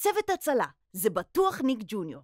צוות הצלה, זה בטוח ניק ג'וניור.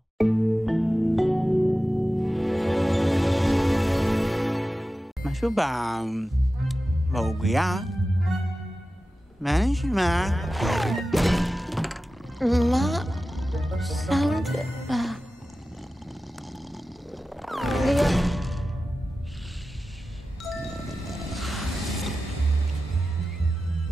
משהו ב... בעוגיה? מה נשמע? מה סאונד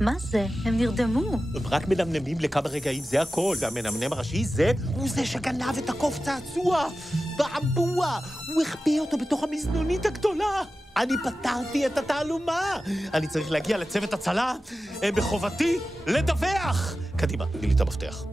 מה זה? הם נרדמו. הם רק מנמנמים לכמה רגעים, זה הכל. והמנמנם הראשי זה, הוא זה שגנב את הקוף צעצוע באבוע. הוא החביא אותו בתוך המזנונית הגדולה. אני פתרתי את התעלומה. אני צריך להגיע לצוות הצלה. אה, בחובתי לדווח. קדימה, תני לי את המפתח.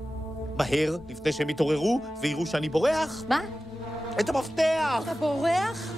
מהר, לפני שהם יתעוררו ויראו שאני בורח. מה? את המפתח! אתה בורח?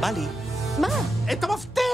בא לי. מה? את המפתח!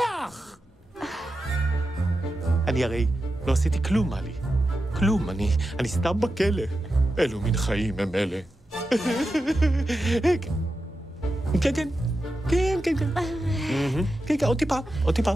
אני הרי לא עשיתי כלום, מלי. כלום, אני, אני סתם בכלא. אלו מין חיים הם אלה. כן, כן, כן, כן, כן, כן. מהמם. כן, כן, עוד טיפה, עוד טיפה.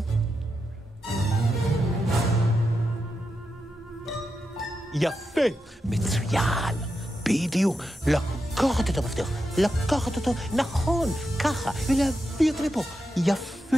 יפה, מצוין, בדיוק. לקחת את המפתח, לקחת אותו, נכון, ככה, ולהביא אותו לפה. יפה,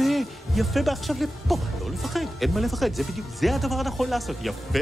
יפה, ועכשיו לפה. לא לפחד, אין מה לפחד, זה בדיוק, זה הדבר הנכון לעשות. יפה.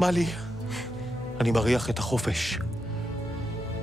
מלי, אני מריח את החופש.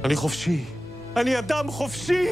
אני חופשי. אני אדם חופשי!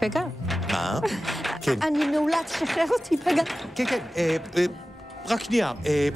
פגע, מה? כן, אני מעולה, תשחרר אותי, פגע. כן, כן, אה, אה, רק שנייה. אה,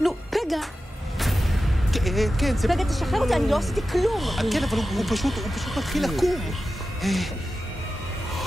נו, פגע, כן, כן, זה... פגע, תשחרר אותי, אני לא עשיתי כלום. כן, אבל הוא פשוט, הוא פשוט מתחיל לקום.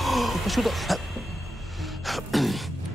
הוא פשוט...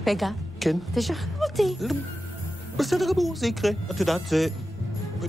פגע, כן, תשחרר אותי. בסדר גמור, זה יקרה. את יודעת, זה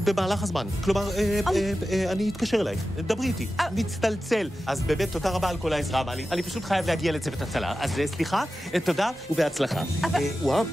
במהלך הזמן. כלומר, אה, אה, אה, אני אתקשר אלייך, דברי איתי, נצטלצל. אז באמת, תודה רבה על כל העזרה, מלי. אני פשוט חייב להגיע לצוות הצלה. אז אה, סליחה, אה, תודה ובהצלחה. אה, וואו.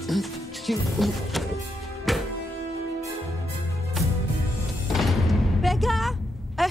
אה,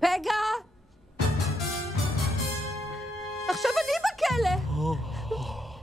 פגע! עכשיו אני בכלא!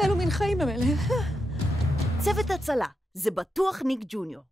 אלו מין חיים הם אלה. צוות הצלה, זה בטוח ניק ג'וניור.